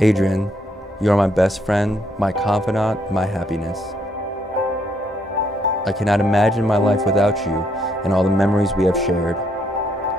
Adrienne, you are my best friend, my confidant, my happiness. I cannot imagine my life without you and all the memories we have shared.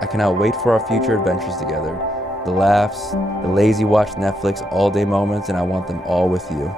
I cannot wait for our future adventures together. The laughs, the lazy watch Netflix all day moments, and I want them all with you.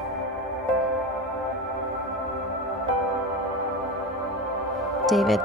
David,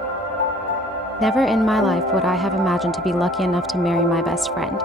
never in my life would I have imagined to be lucky enough to marry my best friend.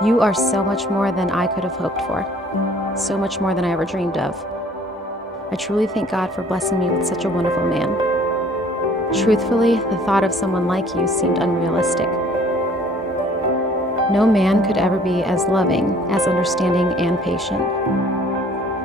You are so much more than I could have hoped for, so much more than I ever dreamed of. I truly thank God for blessing me with such a wonderful man. Truthfully, the thought of someone like you seemed unrealistic. No man could ever be as loving, as understanding, and patient.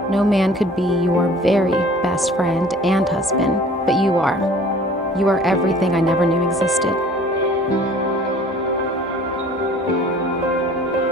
No man could be your very best friend and husband, but you are. You are everything I never knew existed.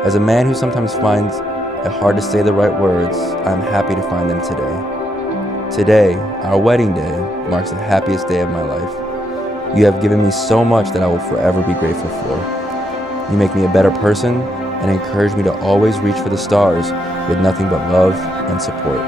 As a man who sometimes finds it hard to say the right words, I'm happy to find them today. Today, our wedding day, marks the happiest day of my life. You have given me so much that I will forever be grateful for. You make me a better person and encourage me to always reach for the stars with nothing but love and support.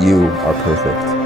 You are perfect.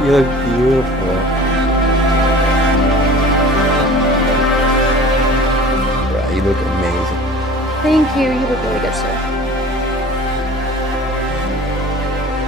You look beautiful. Right, you look amazing. Thank you. You look really good, sir.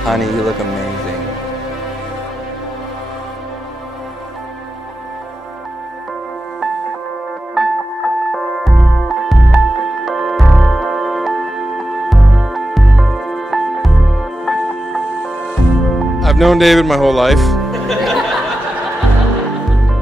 Honey, you look amazing. I've known David my whole life.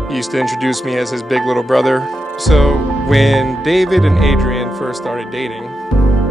he used to introduce me as his big little brother. So when David and Adrienne first started dating,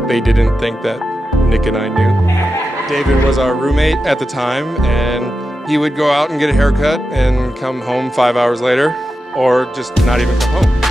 they didn't think that Nick and I knew. David was our roommate at the time, and he would go out and get a haircut and come home five hours later, or just not even come home.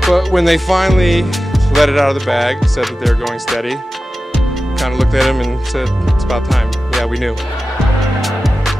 But when they finally let it out of the bag, said that they were going steady, kind of looked at him and said, It's about time. Yeah, we knew.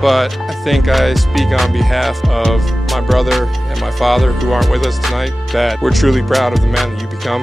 But I think I speak on behalf of my brother and my father who aren't with us tonight that we're truly proud of the man that you become.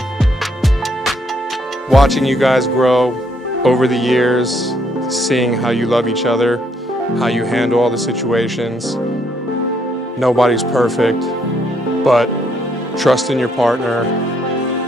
Watching you guys grow over the years, seeing how you love each other, how you handle all the situations. Nobody's perfect, but trust in your partner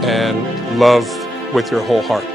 and love with your whole heart.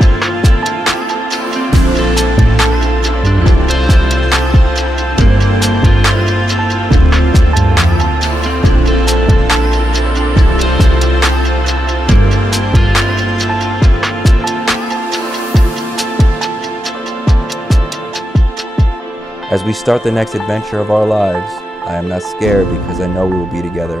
As we start the next adventure of our lives, I am not scared because I know we will be together.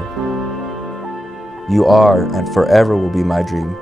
You are and forever will be my dream.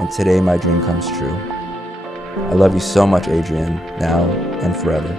And today my dream comes true. I love you so much, Adrienne, now and forever.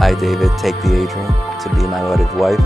I, David, take thee, Adrienne, to be my wedded wife,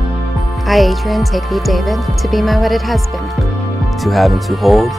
I, Adrienne, take thee, David, to be my wedded husband, to have and to hold,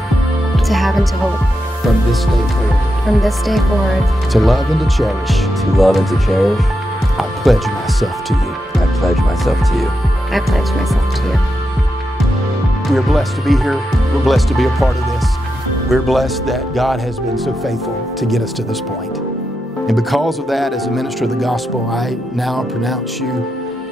to have and to hold, from this day forward, from this day forward, to love and to cherish. to love and to cherish. I pledge myself to you. I pledge myself to you. I pledge myself to you. We are blessed to be here. We're blessed to be a part of this. We're blessed that God has been so faithful to get us to this point. And because of that, as a minister of the gospel, I now pronounce you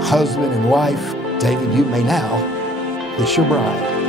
husband and wife. David, you may now kiss your bride.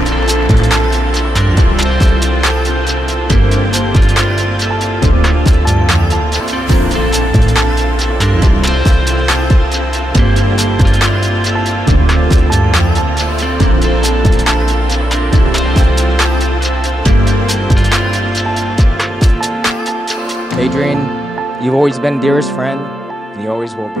Adrienne, you've always been dearest friend, and you always will be.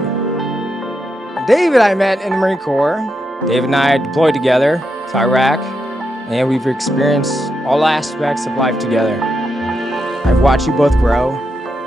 David, I met in the Marine Corps. David and I deployed together to Iraq, and we've experienced all aspects of life together. I've watched you both grow.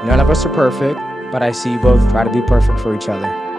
None of us are perfect, but I see you both try to be perfect for each other.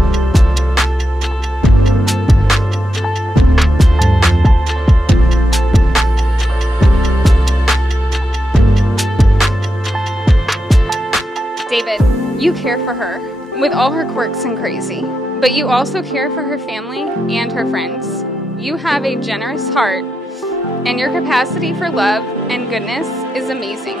David, you care for her with all her quirks and crazy, but you also care for her family and her friends. You have a generous heart, and your capacity for love and goodness is amazing.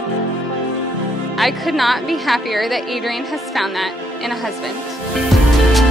I could not be happier that Adrienne has found that in a husband.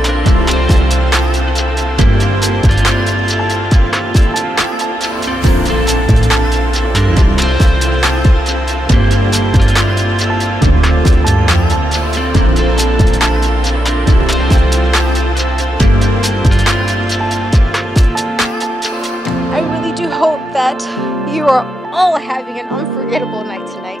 An unforgettable night tonight.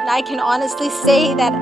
And I can honestly say that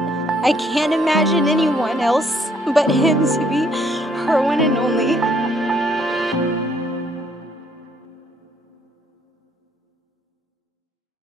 I can't imagine anyone else but him to be her one and only.